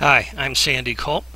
Hi, I'm Sandy Culp,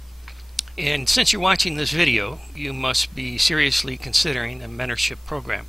and since you're watching this video, you must be seriously considering a mentorship program,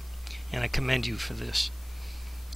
and I commend you for this.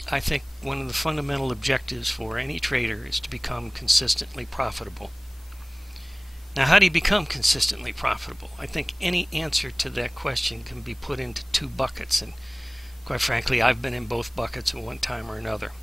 I think one of the fundamental objectives for any trader is to become consistently profitable. Now, how do you become consistently profitable? I think any answer to that question can be put into two buckets, and quite frankly, I've been in both buckets at one time or another.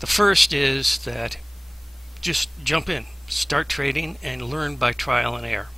The first is that just jump in, start trading, and learn by trial and error.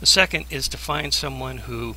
The second is to find someone who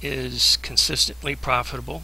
is consistently profitable,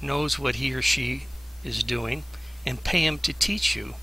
knows what he or she is doing, and pay him to teach you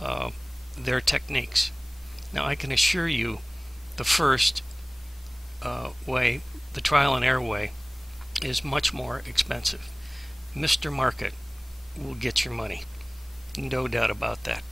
uh, their techniques. Now, I can assure you the first uh, way, the trial and error way, is much more expensive. Mr. Market will get your money. No doubt about that.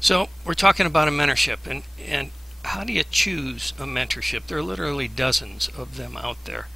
So, we're talking about a mentorship, and, and how do you choose a mentorship? There are literally dozens of them out there.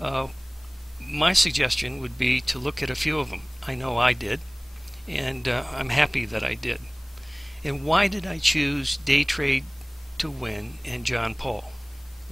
Uh, my suggestion would be to look at a few of them. I know I did, and uh, I'm happy that I did. And why did I choose Day Trade to Win and John Paul?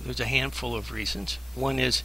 There's a handful of reasons. One is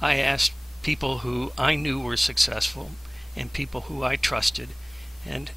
I asked people who I knew were successful and people who I trusted, and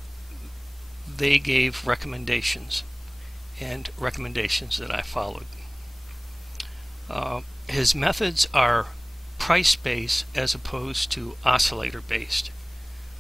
they gave recommendations and recommendations that I followed. Uh, his methods are price based as opposed to oscillator based.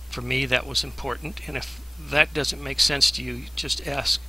For me, that was important, and if that doesn't make sense to you, just ask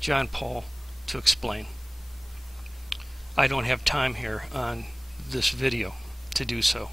John Paul to explain. I don't have time here on this video to do so.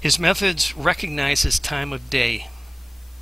His methods recognize his time of day.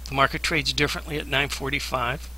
The market trades differently at 9:45,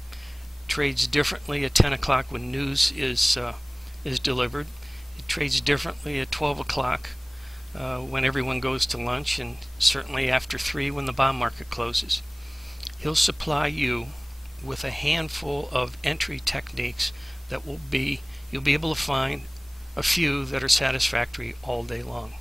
trades differently at 10 o'clock when news is uh, is delivered. It trades differently at 12 o'clock uh, when everyone goes to lunch, and certainly after three when the bond market closes. He'll supply you with a handful of entry techniques that will be, you'll be able to find a few that are satisfactory all day long.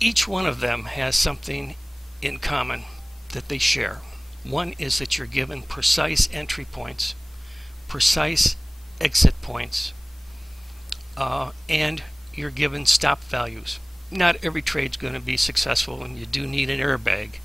Each one of them has something in common that they share. One is that you're given precise entry points, precise exit points, uh, and you're given stop values. Not every trade's going to be successful, and you do need an airbag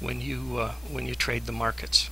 when you uh, when you trade the markets.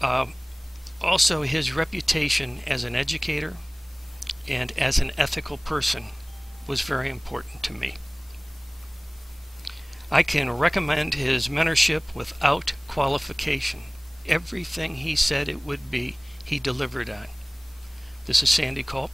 Uh, also, his reputation as an educator and as an ethical person was very important to me. I can recommend his mentorship without qualification. Everything he said it would be, he delivered on. This is Sandy Culp,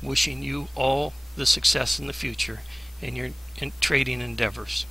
wishing you all the success in the future in your in trading endeavors.